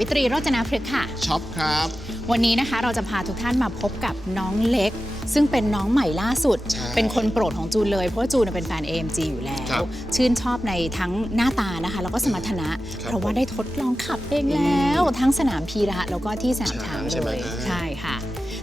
วิตรีโรจนาพฤกษ์ค่ะ ช็อปครับ วันนี้นะคะเราจะพาทุกท่านมาพบกับน้องเล็ก ซึ่งเป็นน้องใหม่ล่าสุด ใช่เป็นคนโปรดของจูนเลย เพราะว่าจูนเป็นแฟน AMG อยู่แล้ครัว บชื่นชอบในทั้งหน้าตานะคะ แล้วก็สมรรถนะ ครับเพราะว่าได้ทดลองขับเองแล้ว ทั้งสนามพีระแล้วก็ที่สนามทางใช่เลไหมยอ่าใช่ค่ะ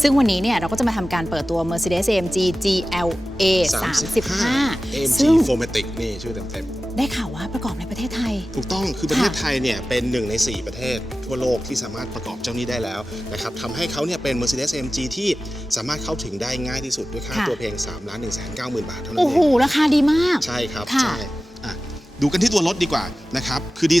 ซึ่งวันนี้เนี่ยเราก็จะมาทำการเปิดตัว Mercedes AMG GLA 35 AMG ซึ่ง Formatic นี่ชื่อเต็ม ได้ข่าวว่าประกอบในประเทศไทยๆถูกต้องคือประเทศค่ะไทยเนี่ยเป็นหนึ่งใน 4 ประเทศ ทั่วโลกที่สามารถประกอบเจ้านี้ได้แล้วนะครับทำให้เขาเนี่ยเป็น Mercedes AMG ที่สามารถเข้าถึงได้ง่ายที่สุดด้วยค่าค่ะตัวเพียง3ล้าน1 9 0 0 0 0บาทเท่านั้นโอ้เอโหงราคาดีมากใช่ครับค่ะใช่อะดูกันที่ตัวรถดีกว่านะครับ คือดี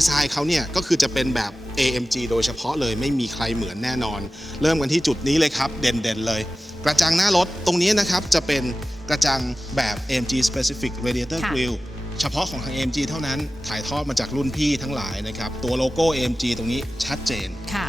ไซน์เขาเนี่ยก็คือจะเป็นแบบ AMG โดยเฉพาะเลยไม่มีใครเหมือนแน่นอน เริ่มกันที่จุดนี้เลยครับ เด่นๆเลย กระจังหน้ารถตรงนี้นะครับจะเป็นกระจังแบบ AMG Specific Radiator ค่ะ Grille เฉพาะของทาง AMG เท่านั้นถ่ายทอดมาจากรุ่นพี่ทั้งหลายนะครับ ตัวโลโก้ AMG ตรงนี้ชัดเจน ค่ะ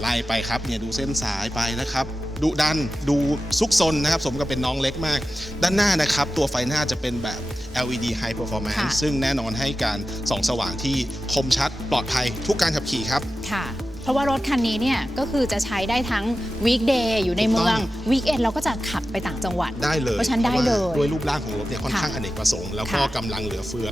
ไล่ไปครับเนี่ยดูเส้นสายไปนะครับดุดันดูซุกซนนะครับ สมกับเป็นน้องเล็กมาก ด้านหน้านะครับ ตัวไฟหน้าจะเป็นแบบ LED High Performance ค่ะ ซึ่งแน่นอนให้การส่องสว่างที่คมชัดปลอดภัยทุกการขับขี่ครับ ค่ะ เพราะว่ารถคันนี้เนี่ยก็คือจะใช้ได้ทั้งวีคเดย์อยู่ในเมืองถูกต้องวีคเอนเราก็จะขับไปต่างจังหวัด ได้เลยเพราะฉะนั้นได้พเลว่ายด้วยรูปร่างของรถเนี่ยค่อนค่ะข้างอเนกประสงค์แล้วก็ค่ะกำลังเหลือเฟือ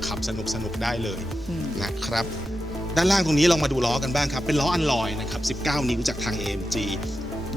ขับสนุกสนุกๆได้เลยอืม นะครับ ด้านล่างตรงนี้ลองมาดูล้อกันบ้างครับ เป็นล้ออันลอยนะครับ 19 นิ้วจากทาง AMG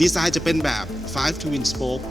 ดีไซน์จะเป็นแบบ 5 twin spoke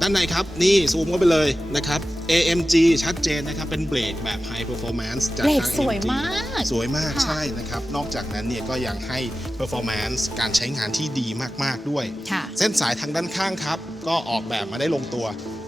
ด้านในครับ นี่ซูมเข้าไปเลยนะครับ AMG ชัดเจนนะครับ เป็นเบรกแบบ High Performance จากเบรกทาง สวย AMG มาก สวยมากค่ะ ใช่นะครับ นอกจากนั้นเนี่ยก็ยังให้ performance การใช้งานที่ดีมาก ๆ ด้วย ค่ะ เส้นสายทางด้านข้างครับ ก็ออกแบบมาได้ลงตัว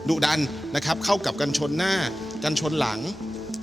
ดุดันนะครับ เข้ากับกันชนหน้า กันชนหลัง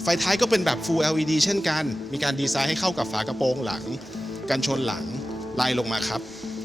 ไฟท้ายก็เป็นแบบ Full LED เช่นกัน มีการดีไซน์ให้เข้ากับฝากระโปรงหลัง กันชนหลังไล่ลงมาครับ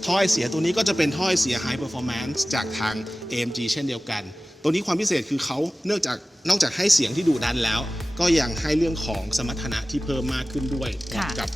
ถ้อยเสียตัวนี้ก็จะเป็นถ้อยเสีย High Performance จากทาง AMG เช่นเดียวกัน ตัวนี้ความพิเศษคือเขาเนื่องจากนอกจากให้เสียงที่ดุดันแล้ว ก็ยังให้เรื่องของสมรรถนะที่เพิ่มมากขึ้นด้วยค่ะกับ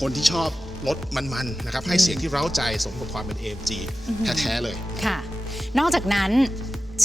คนที่ชอบรถมันๆนะครับให้เสียงที่เร้าใจสมกับความเป็น AMG แท้ๆเลยค่ะ นอกจากนั้น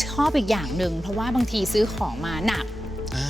ชอบอีกอย่างหนึ่งเพราะว่าบางทีซื้อของมาหนัก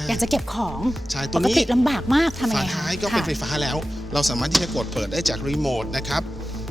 อยากจะเก็บของใช่ปตัวกนี้ติลำบากมากทำยังฝาไงคะท้ายก็เป็นไฟค่ะฟ้าแล้ว เราสามารถที่จะกดเปิดได้จากรีโมทนะครับ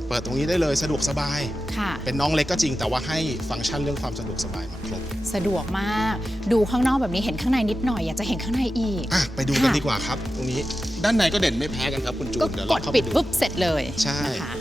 เปิดตรงนี้ได้เลยสะดวกสบาย ค่ะ เป็นน้องเล็กก็จริงแต่ว่าให้ฟังก์ชันเรื่องความสะดวกสบายมาครบสะดวกมาก ดูข้างนอกแบบนี้เห็นข้างในนิดหน่อย อยากจะเห็นข้างในอีก อะไปดูกันค่ะ ดีกว่าครับ ตรงนี้ด้านในก็เด่นไม่แพ้กันครับคุณจูก็นเดี๋ยวกเราดเข้าปิไปดดู ปุ๊บเสร็จเลยใช่ นะคะ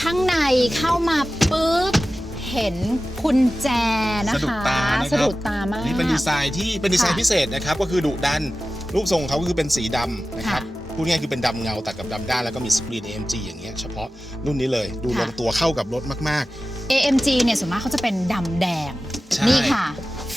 ข้างในเข้ามาปุ๊บ เห็นกุญแจนะสะดุดคะตานะครับ สะดุดตามาก นี่เป็นดีไซน์ที่เป็นดีไซน์ค่ะ พิเศษนะครับก็คือดุดัน รูปทรงเขาก็คือเป็นสีดำนะครับค่ะพูดง่ายๆคือเป็นดำเงาตัดกับดำด้านแล้วก็มีสกรีน AMG อย่างเงี้ยเฉพาะรุ่นนี้เลยดูค่ะลงตัวเข้ากับรถมาก AMG เนี่ยส่วนมากเขาจะเป็นดำแดงใช่นี่ค่ะ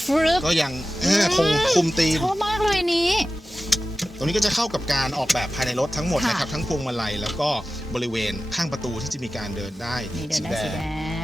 ฟรึบๆก็ยังเออคงคุมธีมชอบมากเลยนี้ตรงนี้ก็จะเข้ากับการออกแบบภายในรถทั้งหมดค่ะนะครับ ทั้งพวงมาลัยแล้วก็บริเวณข้างประตูที่จะมีการเดินได้นี่เดินได้สีแด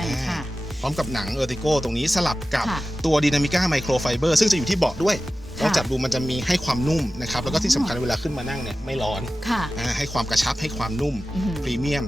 งค่ะพ ร้อมกับหนังเออร์ติโกตรงนี้สลับกับค่ะตัวดินามิก้าไมโครไฟเบอร์ซึ่งจะอยู่ที่เบาะด้วยค่ะเราจับดูมันจะมีให้ความนุ่มนะครับ แล้วก็ที่อ๋อสำคัญเวลาขึ้นมานั่งเนี่ยไม่ร้อนค่ะอ่าให้ความกระชับให้ความนุ่มอื้อหือพรีเมียม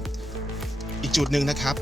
อีกจุดหนึ่งนะครับ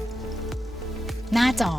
หน้าจอ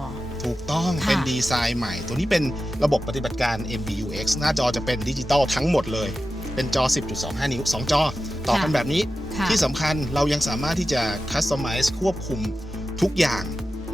ถูกต้องค่ะเป็นดีไซน์ใหม่ ตัวนี้เป็นระบบปฏิบัติการ MBUX หน้าจอจะเป็นดิจิตอลทั้งหมดเลย เป็นจอ 10.25 นิ้ว 2 จอ ต่อกันแบบนี้ค่ะที่สำคัญเรายังสามารถที่จะ customize ควบคุมทุกอย่าง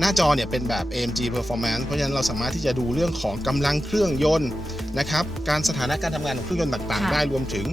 หน้าจอเนี่ยเป็นแบบ AMG Performance เพราะฉะนั้นเราสามารถที่จะดูเรื่องของกำลังเครื่องยนต์นะครับ การสถานะการทำงานของเครื่องยนต์ต่างค่ะๆได้รวมถึง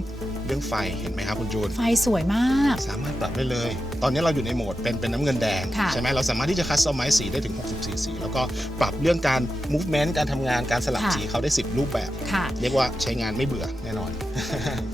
เรื่องไฟเห็นไหมครับคุณจูน ไฟสวยมาก สามารถปรับได้เลย ตอนนี้เราอยู่ในโหมดเป็นเป็นน้ำเงินแดง ค่ะใช่ไหมเราสามารถที่จะ customize สีได้ถึง 64 สี แล้วก็ปรับเรื่องการ movement การทำงานการสลับค่ะ สีเขาได้ 10 รูปแบบ ค่ะ เรียกว่าใช้งานไม่เบื่อแน่นอน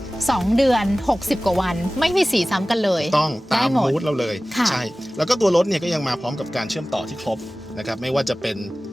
2 เดือน 60 กว่าวัน ไม่มีสีซ้ำกันเลย ต้องตามได้หมดมูดเราเลย ค่ะ ใช่ แล้วก็ตัวรถเนี่ยก็ยังมาพร้อมกับการเชื่อมต่อที่ครบนะครับไม่ว่าจะเป็นเอ่อ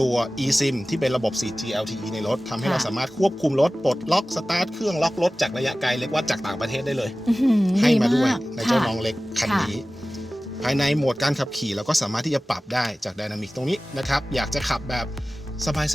ตัว eSIM ที่เป็นระบบ 4G LTE ในรถทำให้เราสามารถควบคุมรถ ปลดล็อกสตาร์ทเครื่องล็อกรถจากระยะไกลเรียกว่าจากต่างประเทศได้เลยอื้อหือให้มาด้วยกในเจ้าค่ะน้องเล็กคันค่ะนี้ ภายในโหมดการขับขี่เราก็สามารถที่จะปรับได้จาก Dynamic ตรงนี้นะครับ อยากจะขับแบบ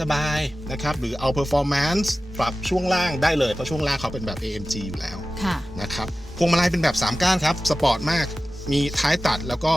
สบายๆนะครับ หรือเอา performance ปรับช่วงล่างได้เลย เพราะช่วงล่างเขาเป็นแบบ AMG อยู่แล้วค่ะนะครับพวงมาลัยเป็นแบบ 3 ก้านครับ สปอร์ตมาก มีท้ายตัดแล้วก็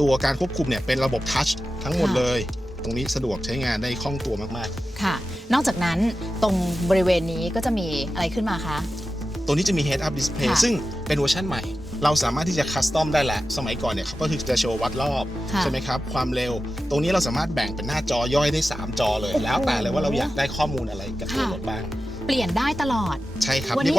ตัวการควบคุมเนี่ยเป็นระบบทัชทั้งหมดค่ะเลย ตรงนี้สะดวกใช้งานได้คล่องตัวมากค่ะ นอกจากนั้นตรงบริเวณนี้ก็จะมีอะไรขึ้นมาคะ ๆ ตัวนี้จะมี head up display ค่ะ ซึ่งเป็นเวอร์ชันใหม่ เราสามารถที่จะคัสตอมได้แล้วสมัยก่อนเนี่ยเขาก็คือจะโชว์วัดรอบ ค่ะ ใช่ไหมครับ ความเร็ว ตรงนี้เราสามารถแบ่งเป็นหน้าจอย่อยได้ 3 จอเลย แล้วแต่เลยว่าเราอยากได้ข้อมูลอะไรกับตัวค่ะ รถบ้าง เปลี่ยนได้ตลอด ใช่ครับวันเรียนี้กอ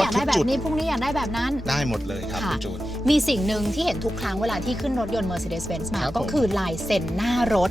ว่ายากทุได้กแบจุดบนี้พรุ่งนี้อยากได้แบบนั้น ได้หมดเลยครับค่ะ คุณจูน มีสิ่งหนึ่งที่เห็นทุกครั้งเวลาที่ขึ้นรถยนต์ Mercedes-Benz มา ครับก็ผมคือลายเซ็นหน้ารถ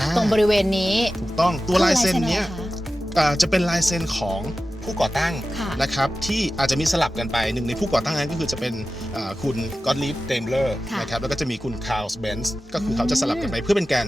อ่าตรงบริเวณนี้ถูกต้องตัวลายเซ็นเนี้ยคือลายซ็นอะไรคะเอ่อจะเป็นลายเซ็นของผู้ก่อตั้งค่ะ นะครับที่อาจจะมีสลับกันไปหนึ่งในผู้ก่อตั้งนั้นก็คือจะเป็นเอ่อคุณกอ t ลีฟเดมเลอร์ค่ะนะครับแล้วก็จะมีคุณคาร์ลส์เบนส์ก็คืออมเขาจะสลับกันไปเพื่อเป็นการ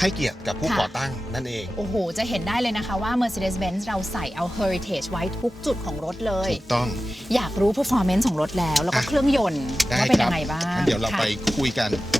ให้เกียรติกับผู้ค่ะ ก่อตั้งนั่นเอง โอ้โห จะเห็นได้เลยนะคะว่า Mercedes-Benz เราใส่เอา heritage ไว้ทุกจุดของรถเลย ถูกต้อง อยากรู้ performance ของรถแล้ว แล้วก็อะ เครื่องยนต์ได้ว่าเป็นครัยังไงบ้างงั้นเดี๋ยวเราค่ะ ไปคุยกันอืม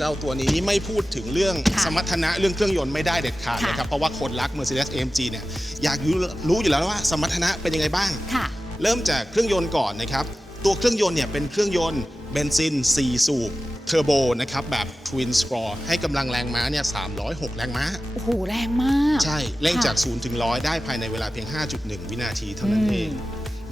เจ้าตัวนี้ไม่พูดถึงเรื่องค่ะสมรรถนะเรื่องเครื่องยนต์ไม่ได้เด็ดขาดค่ะนะครับ เพราะว่าคนรัก Mercedes AMG เนี่ยอยากรู้รู้อยู่แล้วว่าสมรรถนะเป็นยังไงบ้าง ค่ะ เริ่มจากเครื่องยนต์ก่อนนะครับ ตัวเครื่องยนต์เนี่ยเป็นเครื่องยนต์เบนซิน 4 สูบเทอร์โบนะครับแบบ Twin Scroll ให้กำลังแรงม้าเนี่ย306 แรงม้า โอ้โห แรงมาก ใช่ เร่งค่ะจาก 0 ถึง 100 ได้ภายในเวลาเพียง 5.1 วินาทีเท่านั้นอืมเอง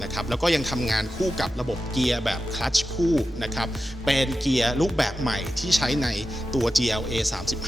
นะครับแล้วก็ยังทำงานคู่กับระบบเกียร์แบบคลัตช์คู่นะครับเป็นเกียร์รูปแบบใหม่ที่ใช้ในตัว GLA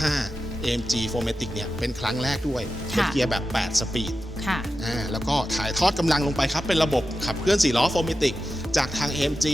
35 AMG 4matic เนี่ยเป็นครั้งแรกด้วยเป็นเกียร์แบบ 8 สปีดค่ะอ่าแล้วก็ถ่ายทอดกำลังลงไปครับ เป็นระบบขับเคลื่อน4ล้อ 4matic จากทาง AMG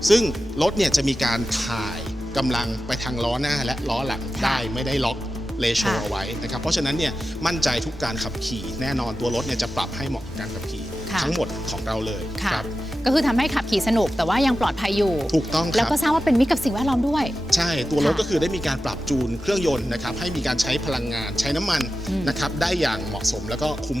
ซึ่งรถเนี่ยจะมีการถ่ายกำลังไปทางล้อหน้าและล้อหลังค่ะได้ไม่ได้ล็อก เลโชค่ะเอาไว้นะครับเพราะฉะนั้นเนี่ยมั่นใจทุกการขับขี่แน่นอนตัวรถเนี่ยจะปรับให้เหมาะกับการขับขี่ค่ะทั้งหมดของเราเลยค่ะครับก็คือทำให้ขับขี่สนุกแต่ว่ายังปลอดภัยอยู่ ถูกต้องคแล้วรับก็ทราบว่าเป็นมิตรกับสิ่งแวดล้อมด้วย ใช่ตัวรถค่ะก็คือได้มีการปรับจูนเครื่องยนต์นะครับให้มีการใช้พลังงานใช้น้ำมันอืมนะครับได้อย่างเหมาะสมแล้วก็คุ้ม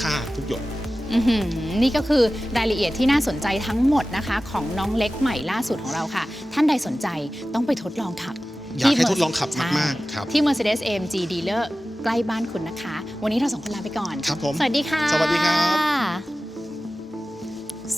ค่าทุกหยดอื้อหือนี่ก็คือรายละเอียดที่น่าสนใจทั้งหมดนะคะ ของน้องเล็กใหม่ล่าสุดของเราค่ะ ท่านใดสนใจต้องไปทดลองขับ อยากให้ Mer- ทดลองขับใช่มากๆครับที่ Mercedes AMG Dealer ใกล้บ้านคุณนะคะ วันนี้เราสองคนลาไปก่อนครับผมสวัสดีค่ะ สวัสดีครับ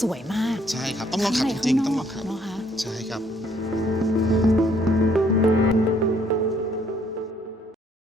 สวยมาก ใช่ครับ ต้องลองขับจริงๆ ต้องลองขับเนาะคะใช่ครับ